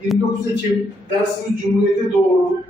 29 Ekim dersimiz Cumhuriyete Doğru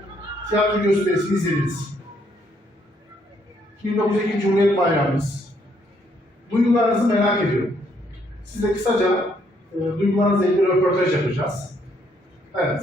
tiyatro gösterisini izlediniz. 29 Ekim Cumhuriyet Bayramımız. Duygularınızı merak ediyorum. Size kısaca e, duygularınızla ilgili röportaj yapacağız. Evet.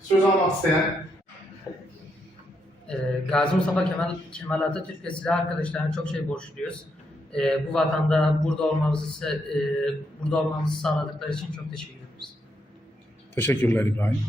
Söz almak isteyen Ee, Gazi Mustafa Kemal, Kemal Atatürk ve silah arkadaşlarına çok şey borçluyuz. Ee, bu vatanda burada olmamızı e, burada olmamızı sağladıkları için çok teşekkür ederiz. Teşekkürler İbrahim.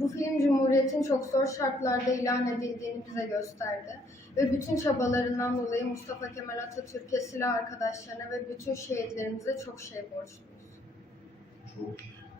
Bu film Cumhuriyet'in çok zor şartlarda ilan edildiğini bize gösterdi. Ve bütün çabalarından dolayı Mustafa Kemal Atatürk'e, silah arkadaşlarına ve bütün şehitlerimize çok şey borçluyuz.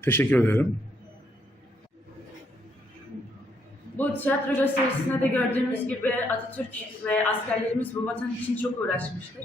Teşekkür ederim. Bu tiyatro gösterisinde de gördüğümüz gibi Atatürk ve askerlerimiz bu vatan için çok uğraşmıştır.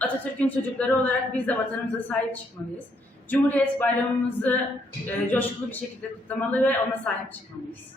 Atatürk'ün çocukları olarak biz de vatanımıza sahip çıkmalıyız. Cumhuriyet bayramımızı e, coşkulu bir şekilde kutlamalı ve ona sahip çıkmalıyız.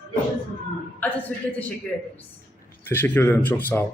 Atatürk'e teşekkür ederiz. Teşekkür ederim. Çok sağ olun.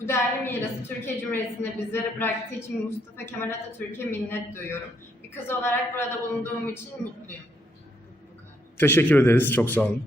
Bu değerli mirası Türkiye Cumhuriyeti'nde bizlere bıraktığı için Mustafa Kemal Atatürk'e minnet duyuyorum. Bir kız olarak burada bulunduğum için mutluyum. Teşekkür ederiz. Çok sağ olun.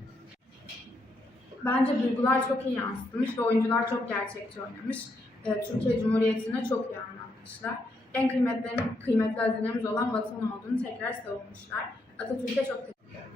Bence duygular çok iyi yansıtılmış ve oyuncular çok gerçekçi oynamış. Ee, Türkiye Cumhuriyeti'ne çok iyi anlatmışlar. En kıymetli, kıymetli hazinemiz olan vatan olduğunu tekrar savunmuşlar. Atatürk'e çok teşekkür ederim.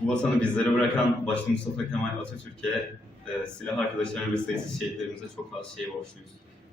Bu vatanı bizlere bırakan başta Mustafa Kemal Atatürk'e, e, silah arkadaşlarına ve sayısız şehitlerimize çok fazla şey borçluyuz.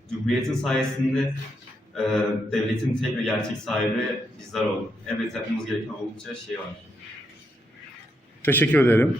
Cumhuriyetin sayesinde e, devletin tek ve gerçek sahibi bizler olduk. Evet yapmamız gereken oldukça şey var. Teşekkür ederim.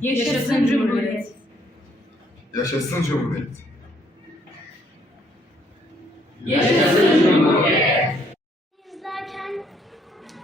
Yaşasın Cumhuriyet! Yaşasın Cumhuriyet. İzlerken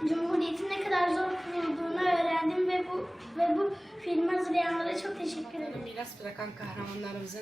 Cumhuriyet'in ne kadar zor kurulduğunu öğrendim ve bu ve bu filmi hazırlayanlara çok teşekkür ederim. miras bırakan kahramanlarımızın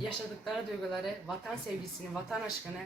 yaşadıkları duyguları, vatan sevgisini, vatan aşkını,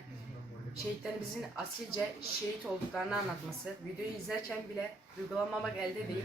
şehitlerimizin asilce şehit olduklarını anlatması, videoyu izlerken bile duygulanmamak elde değil,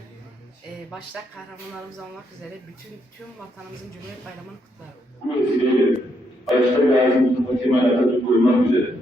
Ee, başta kahramanlarımız olmak üzere bütün tüm vatanımızın Cumhuriyet Bayramı'nı kutlarım. Bu vesileyle başta Gazi Mustafa Kemal Atatürk olmak üzere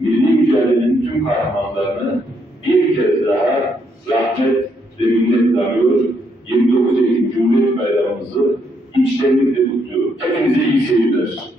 milli mücadelenin tüm kahramanlarını bir kez daha rahmet ve minnetle anıyor. 29 Ekim Cumhuriyet Bayramımızı içtenlikle kutluyorum. Hepinize iyi seyirler.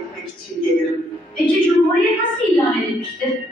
etmek için gelirim. Peki Cumhuriyet nasıl ilan edilmiştir?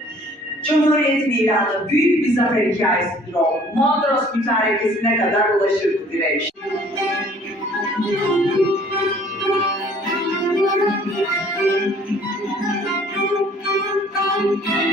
Cumhuriyet miladı büyük bir zafer hikayesidir o. Mondros mütarekesine kadar ulaşır bu direnç.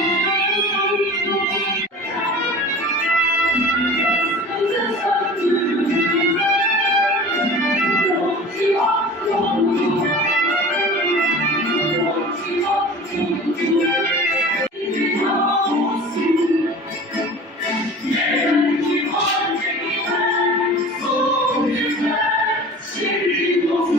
どうも。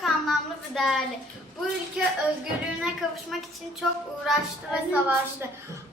Çok anlamlı ve değerli. Bu ülke özgürlüğüne kavuşmak için çok uğraştı ve savaştı.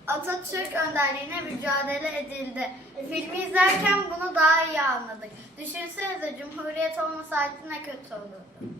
Atatürk önderliğine mücadele edildi. Filmi izlerken bunu daha iyi anladık. Düşünsenize Cumhuriyet olmasaydı ne kötü olurdu.